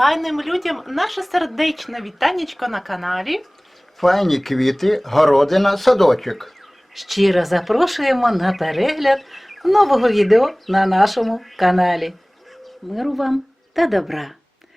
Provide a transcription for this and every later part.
файним людям наше сердечне вітанечко на каналі. Файні квіти, городина, садочок. Щиро запрошуємо на перегляд нового відео на нашому каналі. Миру вам та добра!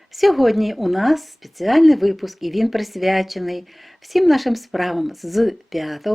Сьогодні у нас спеціальний випуск, і він присвячений всім нашим справам з 5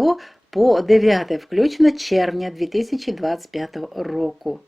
по 9 включно червня 2025 року.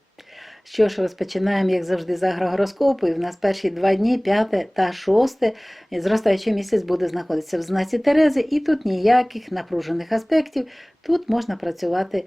Що ж, розпочинаємо, як завжди, з агрогороскопу. І в нас перші два дні, п'яте та шосте, зростаючий місяць буде знаходитися в знаці Терези, і тут ніяких напружених аспектів. Тут можна працювати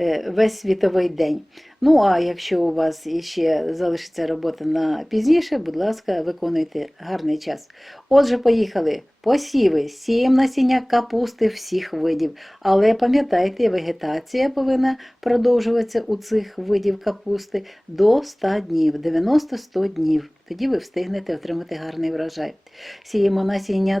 весь світовий день. Ну а якщо у вас іще залишиться робота на пізніше, будь ласка, виконуйте гарний час. Отже, поїхали. Посіви, сіємо насіння капусти всіх видів. Але пам'ятайте, вегетація повинна продовжуватися у цих видів капусти до 100 днів, 90-100 днів. Тоді ви встигнете отримати гарний врожай. Сіємо насіння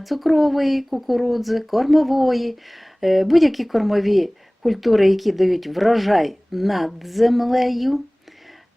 цукрової, кукурудзи, кормової, е, будь-які кормові культури, які дають врожай над землею.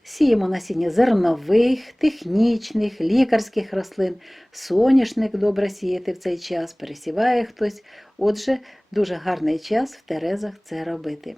Сіємо насіння зернових, технічних, лікарських рослин. Соняшник добре сіяти в цей час, пересіває хтось. Отже, дуже гарний час в Терезах це робити.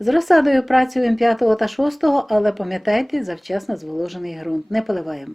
З розсадою працюємо 5 та 6, але пам'ятайте, завчасно зволожений ґрунт, не поливаємо.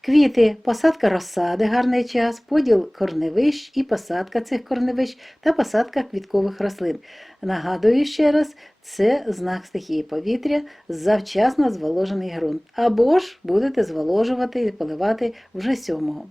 Квіти, посадка розсади, гарний час, поділ корневищ і посадка цих корневищ та посадка квіткових рослин. Нагадую ще раз, це знак стихії повітря, завчасно зволожений ґрунт. Або ж будете зволожувати і поливати вже сьомого.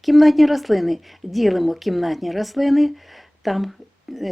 Кімнатні рослини. Ділимо кімнатні рослини. Там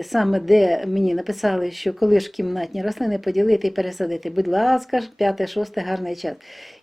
саме де мені написали, що коли ж кімнатні рослини поділити і пересадити, будь ласка, 5-6 гарний час.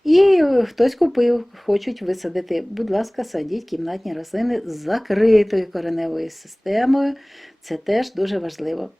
І е, хтось купив, хочуть висадити. Будь ласка, садіть кімнатні рослини з закритою кореневою системою. Це теж дуже важливо.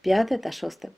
П'яте та шосте.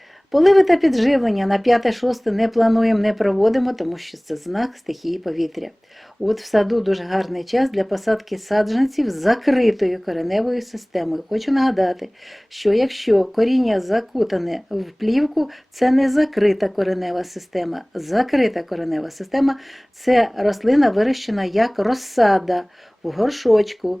Поливи та підживлення на 5-6 не плануємо, не проводимо, тому що це знак стихії повітря. От в саду дуже гарний час для посадки саджанців з закритою кореневою системою. Хочу нагадати, що якщо коріння закутане в плівку, це не закрита коренева система. Закрита коренева система це рослина вирощена як розсада в горшочку,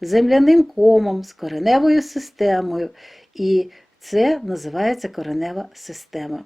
земляним комом, з кореневою системою. І це називається коренева система.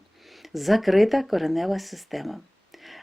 Закрита коренева система.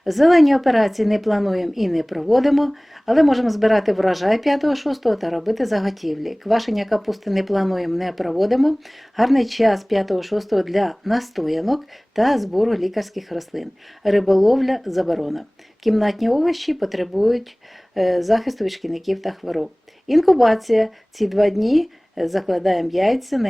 Зелені операції не плануємо і не проводимо, але можемо збирати врожай 5-6 та робити заготівлі. Квашення капусти не плануємо, не проводимо. Гарний час 5-6 для настоянок та збору лікарських рослин. Риболовля заборона. Кімнатні овочі потребують е, захисту від шкідників та хвороб. Інкубація ці два дні закладаємо яйця на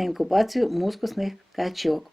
інкубацію мускусних качок.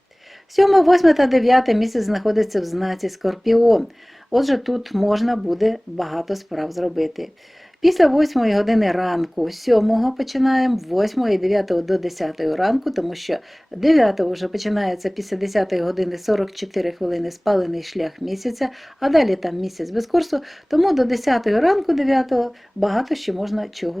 7, 8 та 9 місяць знаходиться в знаці Скорпіон. Отже, тут можна буде багато справ зробити. Після 8 години ранку, 7 починаємо, 8 і 9 до 10 ранку, тому що 9 вже починається після 10 години 44 хвилини спалений шлях місяця, а далі там місяць без курсу, тому до 10 ранку 9 багато ще можна чого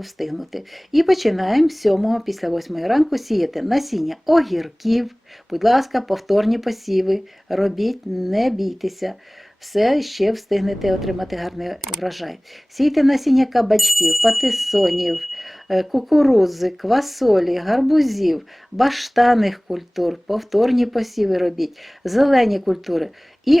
встигнути. І починаємо 7 після 8 ранку сіяти насіння огірків. Будь ласка, повторні посіви, робіть, не бійтеся. Все ще встигнете отримати гарний врожай. Сійте насіння кабачків, патисонів, е, кукурудзи, квасолі, гарбузів, баштанних культур, повторні посіви робіть, зелені культури і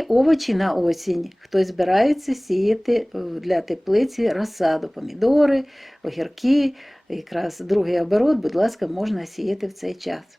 овочі на осінь. Хтось збирається сіяти для теплиці розсаду, помідори, огірки, якраз другий оборот, будь ласка, можна сіяти в цей час.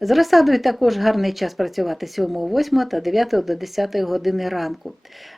З розсадою також гарний час працювати 7, 8 та 9 до 10 години ранку.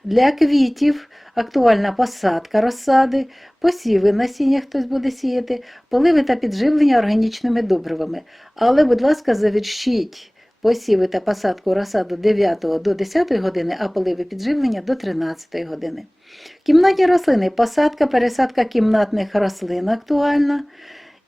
Для квітів актуальна посадка розсади, посіви насіння хтось буде сіяти, поливи та підживлення органічними добривами. Але, будь ласка, завершіть посіви та посадку розсаду 9 до 10 години, а поливи підживлення до 13 години. Кімнатні рослини, посадка, пересадка кімнатних рослин актуальна.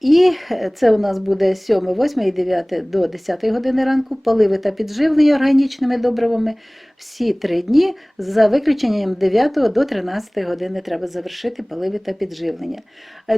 І це у нас буде 7, 8 і 9 до 10 години ранку, поливи та підживлення органічними добривами. Всі три дні, за виключенням 9 до 13 години треба завершити поливи та підживлення.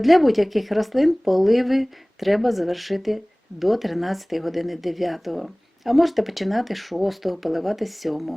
Для будь-яких рослин поливи треба завершити до 13 години 9. А можете починати з 6, поливати 7.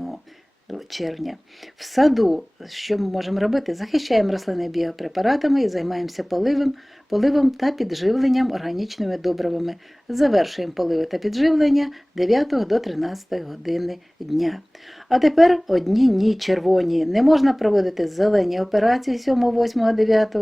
червня. В саду, що ми можемо робити? Захищаємо рослини біопрепаратами і займаємося поливом, поливом та підживленням органічними добривами. Завершуємо поливи та підживлення 9 до 13 години дня. А тепер одні ні червоні. Не можна проводити зелені операції 7, 8, 9.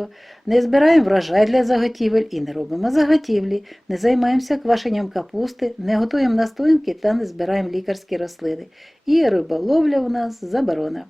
Не збираємо врожай для заготівель і не робимо заготівлі, не займаємося квашенням капусти, не готуємо настоянки та не збираємо лікарські рослини. І риболовля у нас заборона.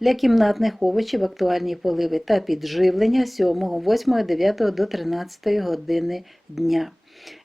Для кімнатних овочів актуальні поливи та підживлення 7, 8, 9 до 13 години дня.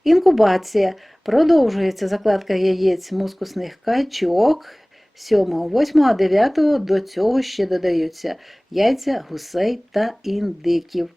Інкубація. Продовжується закладка яєць мускусних качок. 7, 8, 9 до цього ще додаються яйця, гусей та індиків.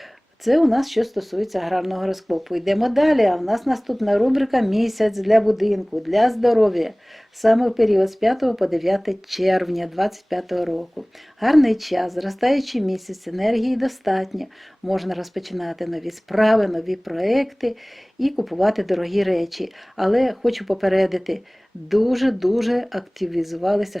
Це у нас що стосується аграрного розкопу. Йдемо далі. А в нас наступна рубрика Місяць для будинку, для здоров'я. Саме в період з 5 по 9 червня 2025 року. Гарний час, зростаючий місяць, енергії достатньо. Можна розпочинати нові справи, нові проекти і купувати дорогі речі. Але хочу попередити, дуже-дуже активізувалися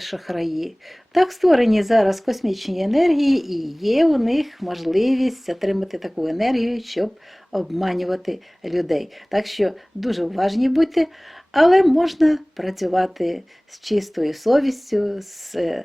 шахраї. Так створені зараз космічні енергії, і є у них можливість отримати таку енергію, щоб обманювати людей. Так що дуже уважні будьте, але можна працювати з чистою совістю, з е,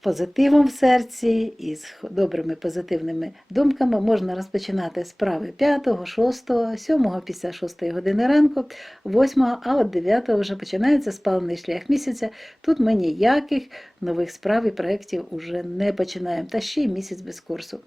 позитивом в серці і з добрими позитивними думками можна розпочинати справи 5, 6, 7 після 6 години ранку, 8, а от 9 вже починається спалений шлях місяця. Тут ми ніяких нових справ і проєктів уже не починаємо. Та ще й місяць без курсу.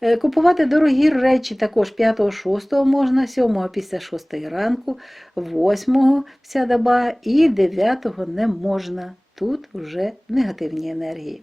Е, Купувати дорогі речі також 5-6 можна, 7 після 6 ранку, 8 вся доба і 9 не можна. Тут вже негативні енергії.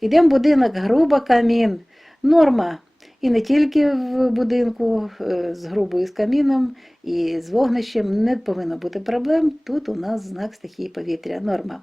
Йдемо в будинок, груба камін, норма. І не тільки в будинку е, з грубою з каміном і з вогнищем не повинно бути проблем. Тут у нас знак стихії повітря, норма.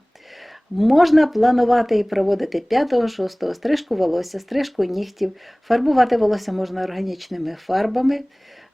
Можна планувати і проводити 5-6 стрижку волосся, стрижку нігтів, фарбувати волосся можна органічними фарбами,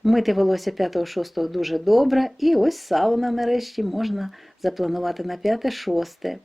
мити волосся 5-6 дуже добре. І ось сауна нарешті можна запланувати на 5-6.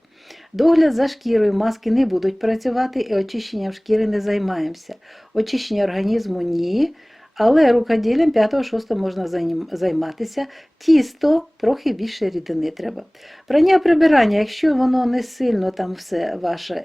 Догляд за шкірою маски не будуть працювати і очищенням шкіри не займаємося. Очищення організму ні. Але рукоділлям 5-6 можна займ- займатися. Тісто трохи більше рідини треба. Прання прибирання, якщо воно не сильно там все ваше,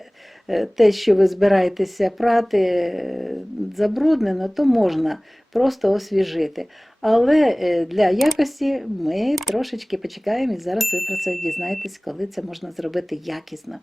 е, те, що ви збираєтеся прати, е, забруднено, то можна просто освіжити. Але е, для якості ми трошечки почекаємо і зараз ви про це дізнаєтесь, коли це можна зробити якісно.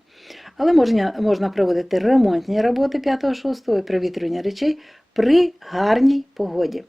Але можна, можна проводити ремонтні роботи 5-6 і привітрювання речей при гарній погоді.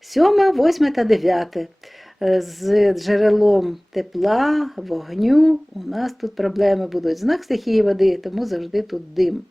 7, 8 та 9. Е, З джерелом тепла, вогню у нас тут проблеми будуть. Знак стихії води, тому завжди тут дим.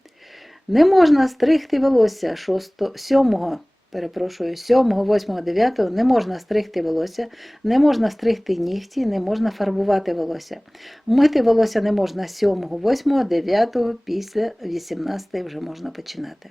Не можна стригти волосся 6, 7, перепрошую, 7, 8, 9 не можна стригти волосся, не можна стригти нігті, не можна фарбувати волосся. Мити волосся не можна 7, 8, 9, після 18 вже можна починати.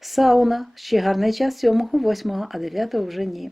Сауна ще гарний час 7, 8, а 9 вже ні.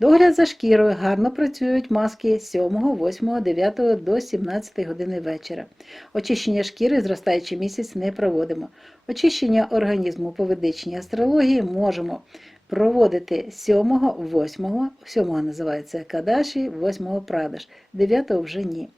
Догляд за шкірою гарно працюють маски 7, 8, 9 до 17 години вечора. Очищення шкіри зростаючий місяць не проводимо. Очищення організму по ведичній астрології можемо проводити 7, 8, 7 називається Кадаші, 8 Прадаш, 9 вже ні.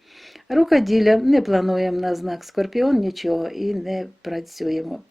Рукоділля не плануємо на знак Скорпіон нічого і не працюємо.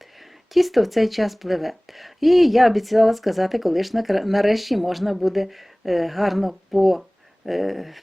Тісто в цей час пливе. І я обіцяла сказати, коли ж нарешті можна буде е, гарно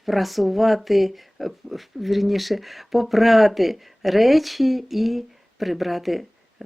попрасувати, вірніше, попрати речі і прибрати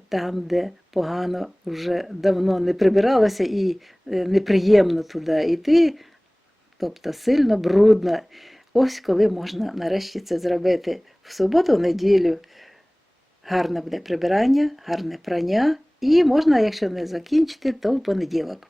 там, де погано вже давно не прибиралося і е, неприємно туди йти, тобто сильно брудно. Ось коли можна нарешті це зробити в суботу, в неділю. Гарне буде прибирання, гарне прання, і можна, якщо не закінчити, то в понеділок.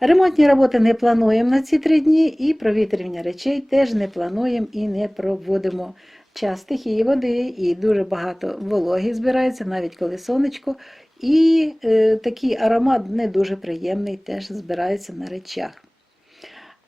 Ремонтні роботи не плануємо на ці три дні, і провітрювання речей теж не плануємо і не проводимо. Час стихії води і дуже багато вологи збирається, навіть коли сонечко. І е, такий аромат не дуже приємний теж збирається на речах.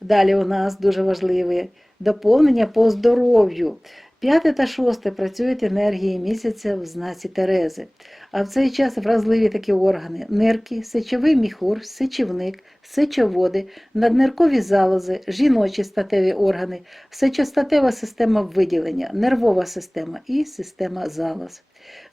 Далі у нас дуже важливе доповнення по здоров'ю. П'яте та шосте працюють енергії місяця в знаці Терези. А в цей час вразливі такі органи: нирки, сечовий міхур, сечівник, сечоводи, надниркові залози, жіночі статеві органи, сечостатева система виділення, нервова система і система залоз.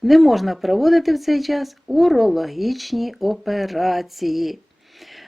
Не можна проводити в цей час урологічні операції.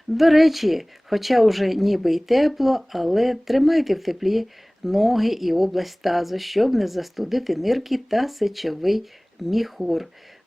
До речі, хоча уже ніби й тепло, але тримайте в теплі ноги і область тазу, щоб не застудити нирки та сечовий міхур.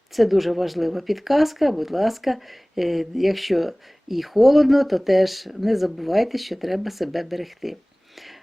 Це дуже важлива підказка. Будь ласка, е, якщо і холодно, то теж не забувайте, що треба себе берегти.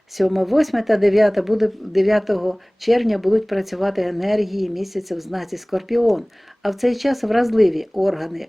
7, 8 та 9, буде, 9 червня будуть працювати енергії місяця в знаці Скорпіон, а в цей час вразливі органи.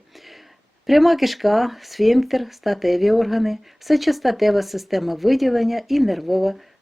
Пряма кишка, сфінктер, статеві органи, сечостатева система виділення і нервова система.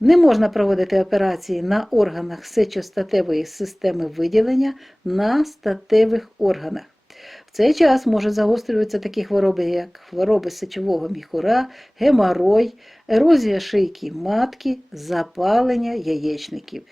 Не можна проводити операції на органах сечостатевої системи виділення на статевих органах. В цей час можуть загострюватися такі хвороби, як хвороби сечового міхура, геморой, ерозія шийки матки, запалення яєчників.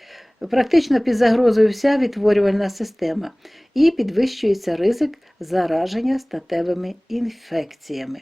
Практично під загрозою вся відтворювальна система і підвищується ризик зараження статевими інфекціями.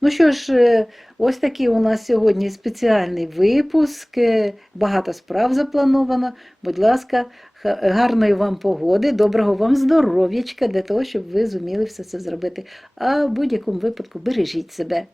Ну що ж, е, ось такий у нас сьогодні спеціальний випуск. е, Багато справ заплановано. Будь ласка, гарної вам погоди, доброго вам здоров'ячка для того, щоб ви зуміли все це зробити. А в будь-якому випадку бережіть себе.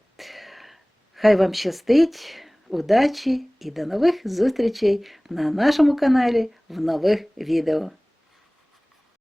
Хай вам щастить, удачі і до нових зустрічей на нашому каналі в нових відео.